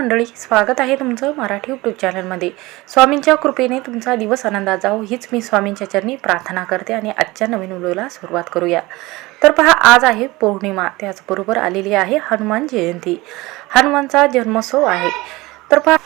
मंडळी स्वागत आहे तुमचं मराठी यूट्यूब चॅनलमध्ये स्वामींच्या कृपेने तुमचा दिवस आनंदात जाऊ हीच मी स्वामींच्या चरणी प्रार्थना करते आणि आजच्या नवीन व्हिडिओला सुरुवात करूया. तर पहा आज आहे पौर्णिमा त्याचबरोबर आलेली आहे हनुमान जयंती. हनुमानचा जन्मोत्सव आहे. तर पहा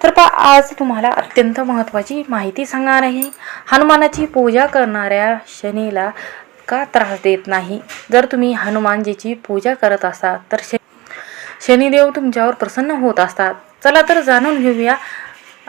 तर पहा आज तुम्हाला अत्यंत महत्त्वाची माहिती सांगणार आहे. हनुमानाची पूजा करणाऱ्या शनीला का त्रास देत नाही? जर तुम्ही हनुमानजीची पूजा करत असाल तर श शनिदेव तुमच्यावर प्रसन्न होत असतात. चला तर जाणून घेऊया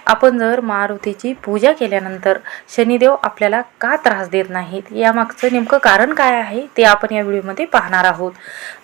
आपण जर मारुतीची पूजा केल्यानंतर शनिदेव आपल्याला का त्रास देत नाहीत? यामागचं नेमकं कारण काय आहे ते आपण या व्हिडिओमध्ये पाहणार आहोत.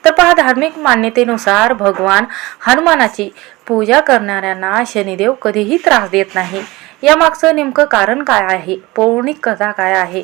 तर पहा धार्मिक मान्यतेनुसार भगवान हनुमानाची पूजा करणाऱ्यांना शनिदेव कधीही त्रास देत नाही. यामागचं नेमकं कारण काय आहे? पौराणिक कथा काय आहे?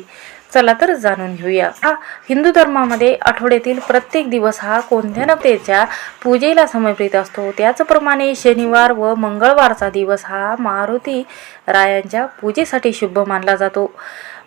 चला तर जाणून घेऊया. हा हिंदू धर्मामध्ये आठवड्यातील प्रत्येक दिवस हा कोणत्या ना पूजेला समर्पित असतो? त्याचप्रमाणे शनिवार व मंगळवारचा दिवस हा मारुती रायांच्या पूजेसाठी शुभ मानला जातो.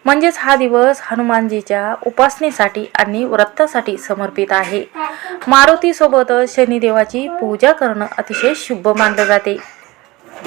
म्हणजेच हा दिवस हनुमानजीच्या उपासनेसाठी आणि व्रतासाठी समर्पित आहे. मारुतीसोबतच शनिदेवाची पूजा करणं अतिशय शुभ मानलं जाते.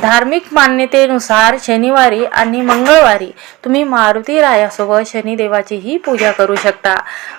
धार्मिक मान्यतेनुसार शनिवारी आणि मंगळवारी तुम्ही मारुती रायासोबत शनिदेवाचीही पूजा करू शकता.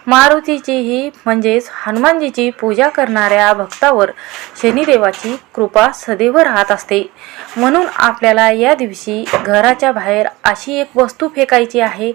मारुतीचीही म्हणजेच हनुमानजीची पूजा करणाऱ्या भक्तावर शनिदेवाची कृपा सदैव राहत असते. म्हणून आपल्याला या दिवशी घराच्या बाहेर अशी एक वस्तू फेकायची आहे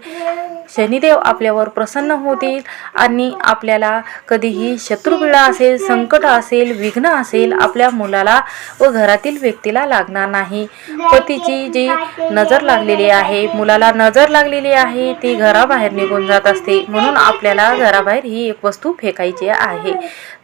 शनिदेव आपल्यावर प्रसन्न होतील आणि आपल्याला कधीही शत्रुपीडा असेल संकट असेल विघ्न असेल आपल्या मुलाला व घरातील व्यक्तीला लागणार नाही. पतीची जी नजर लागलेली आहे मुलाला नजर लागलेली आहे ती घराबाहेर निघून जात असते. म्हणून आपल्याला घराबाहेर ही एक वस्तू फेकायची आहे.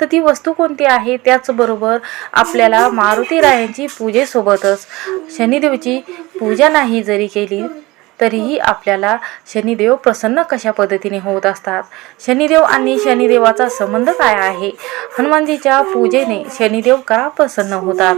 तर ती वस्तू कोणती आहे? त्याचबरोबर आपल्याला मारुती रायांची पूजेसोबतच शनिदेवची पूजा नाही जरी केली तरीही आपल्याला शनिदेव प्रसन्न कशा पद्धतीने होत असतात? शनिदेव आणि शनिदेवाचा संबंध काय आहे? हनुमानजीच्या पूजेने शनिदेव का प्रसन्न होतात?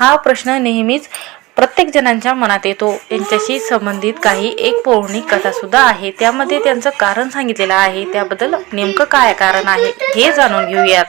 हा प्रश्न नेहमीच प्रत्येक जणांच्या मनात येतो. यांच्याशी संबंधित काही एक पौराणिक कथासुद्धा आहे. त्यामध्ये त्यांचं कारण सांगितलेलं आहे. त्याबद्दल नेमकं काय कारण आहे हे जाणून घेऊयात.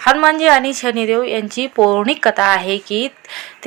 हनुमानजी आणि शनिदेव यांची पौराणिक कथा आहे की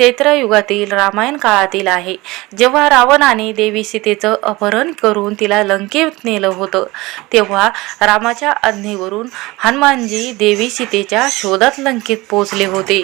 युगातील रामायण काळातील आहे. जेव्हा रावणाने देवी सीतेचं अपहरण करून तिला लंकेत नेलं होतं तेव्हा रामाच्या आज्ञेवरून हनुमानजी देवी सीतेच्या शोधात लंकेत पोहोचले होते.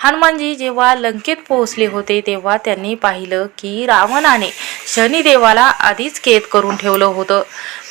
हनुमानजी जेव्हा लंकेत पोहोचले होते तेव्हा त्यांनी पाहिलं की रावणाने शनिदेवाला आधीच कैद करून ठेवलं होतं.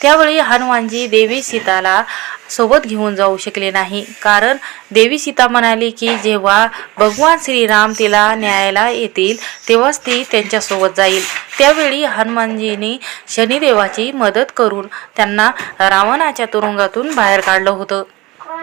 त्यावेळी हनुमानजी देवी सीताला सोबत घेऊन जाऊ शकले नाही. कारण देवी सीता म्हणाली की जेव्हा भगवान श्रीराम तिला न्यायाला येतील तेव्हाच ती त्यांच्यासोबत जाईल. त्यावेळी हनुमानजींनी शनिदेवाची मदत करून त्यांना रावणाच्या तुरुंगातून बाहेर काढलं होतं.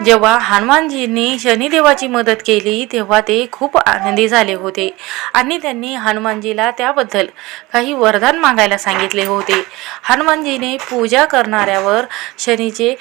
जेव्हा हनुमानजींनी शनिदेवाची मदत केली तेव्हा ते खूप आनंदी झाले होते आणि त्यांनी हनुमानजीला त्याबद्दल काही वरदान मागायला सांगितले होते. हनुमानजीने पूजा करणाऱ्यावर शनीचे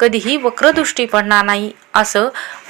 कधीही वक्रदृष्टी पडणार नाही असं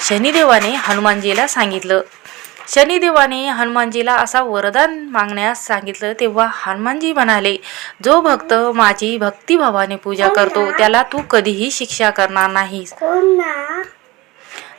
शनिदेवाने हनुमानजीला सांगितलं. शनिदेवाने हनुमानजीला असा वरदान मागण्यास सांगितलं तेव्हा हनुमानजी म्हणाले जो भक्त माझी भक्तिभावाने पूजा करतो त्याला तू कधीही शिक्षा करणार नाहीस.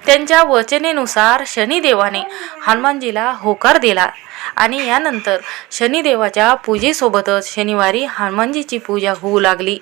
त्यांच्या वचनेनुसार शनिदेवाने हनुमानजीला होकार दिला आणि यानंतर शनिदेवाच्या पूजेसोबतच शनिवारी हनुमानजीची पूजा होऊ लागली.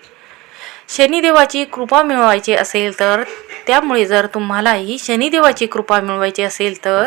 शनिदेवाची कृपा मिळवायची असेल तर त्यामुळे जर तुम्हालाही शनिदेवाची कृपा मिळवायची असेल तर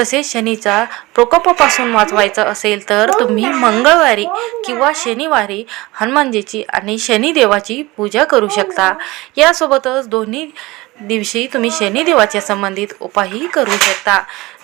तसेच शनीचा प्रकोपापासून वाचवायचं असेल तर तुम्ही मंगळवारी किंवा शनिवारी हनुमानजीची आणि शनिदेवाची पूजा करू शकता. यासोबतच दोन्ही दिवशी तुम्ही शनिदेवाच्या संबंधित उपायही करू शकता.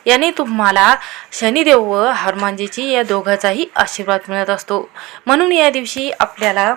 याने तुम्हाला शनिदेव व हनुमानजीची या दोघांचाही आशीर्वाद मिळत असतो. म्हणून या दिवशी आपल्याला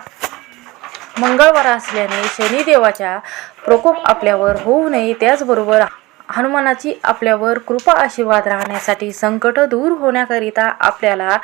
मंगळवार असल्याने शनिदेवाच्या प्रकोप आपल्यावर होऊ नये त्याचबरोबर हनुमानाची आपल्यावर कृपा आशीर्वाद राहण्यासाठी संकट दूर होण्याकरिता आपल्याला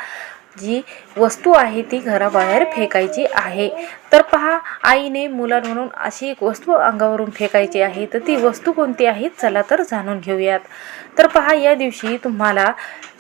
जी वस्तू आहे ती घराबाहेर फेकायची आहे. तर पहा आईने मुला म्हणून अशी एक वस्तू अंगावरून फेकायची आहे तर ती वस्तू कोणती आहे? चला तर जाणून घेऊयात. तर पहा या दिवशी तुम्हाला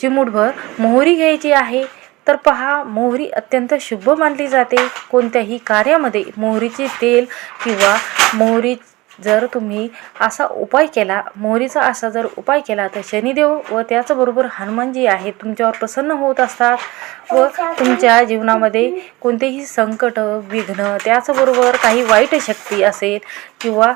चिमूटभर मोहरी घ्यायची आहे. तर पहा मोहरी अत्यंत शुभ मानली जाते. कोणत्याही कार्यामध्ये मोहरीचे तेल किंवा मोहरी जर तुम्ही असा उपाय केला मोहरीचा असा जर उपाय केला तर शनिदेव व त्याचबरोबर हनुमानजी आहेत तुमच्यावर प्रसन्न होत असतात व तुमच्या जीवनामध्ये कोणतेही संकट विघ्न त्याचबरोबर काही वाईट शक्ती असेल किंवा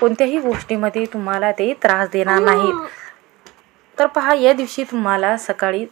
कोणत्याही गोष्टीमध्ये तुम्हाला ते त्रास देणार नाहीत. तर पहा या दिवशी तुम्हाला सकाळी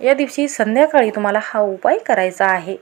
या दिवशी संध्याकाळी तुम्हाला हा उपाय करायचा आहे.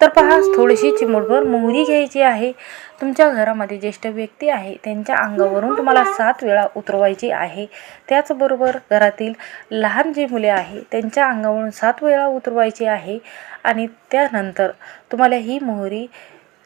तर पहा थोडीशी चिमुटभर मोहरी घ्यायची आहे. तुमच्या घरामध्ये ज्येष्ठ व्यक्ती आहे त्यांच्या अंगावरून तुम्हाला सात वेळा उतरवायची आहे. त्याचबरोबर घरातील लहान जी मुले आहे त्यांच्या अंगावरून सात वेळा उतरवायची आहे. आणि त्यानंतर तुम्हाला ही मोहरी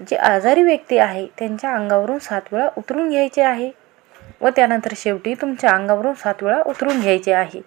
जी आजारी व्यक्ती आहे त्यांच्या अंगावरून सात वेळा उतरून घ्यायची आहे. व त्यानंतर शेवटी तुमच्या अंगावरून सात वेळा उतरून घ्यायची आहे.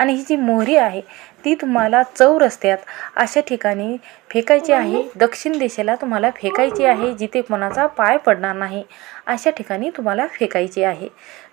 आणि ही जी मोहरी आहे ती तुम्हाला चौरस्त्यात अशा ठिकाणी फेकायची आहे. दक्षिण दिशेला तुम्हाला फेकायची आहे जिथे कोणाचा पाय पडणार नाही अशा ठिकाणी तुम्हाला फेकायची आहे.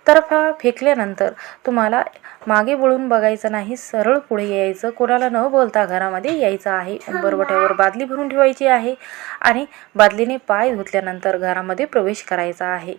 तर फेकल्यानंतर तुम्हाला मागे वळून बघायचं नाही सरळ पुढे यायचं कोणाला न बोलता घरामध्ये यायचं आहे. उंबरवट्यावर बादली भरून ठेवायची आहे आणि बादलीने पाय धुतल्यानंतर घरामध्ये प्रवेश करायचा आहे.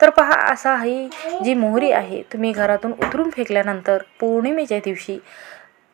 तर पहा असा ही जी मोहरी आहे तुम्ही घरातून उतरून फेकल्यानंतर पौर्णिमेच्या दिवशी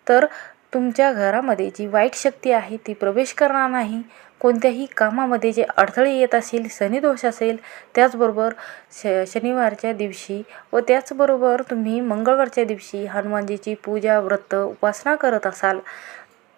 तर तुमच्या घरामध्ये जी वाईट शक्ती आहे ती प्रवेश करणार नाही. कोणत्याही कामामध्ये जे अडथळे येत असेल शनिदोष असेल त्याचबरोबर श शनिवारच्या दिवशी व त्याचबरोबर तुम्ही मंगळवारच्या दिवशी हनुमानजीची पूजा व्रत उपासना करत असाल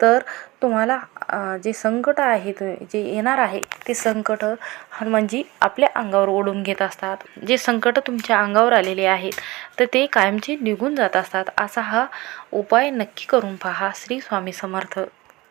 तर तुम्हाला जे संकट आहे जे येणार आहे ते संकट हनुमानजी म्हणजे आपल्या अंगावर ओढून घेत असतात. जे संकट तुमच्या अंगावर आलेले आहेत तर ते कायमचे निघून जात असतात. असा हा उपाय नक्की करून पहा. श्री स्वामी समर्थ.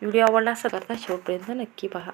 व्हिडिओ आवडला असेल तर शेवटपर्यंत नक्की पहा.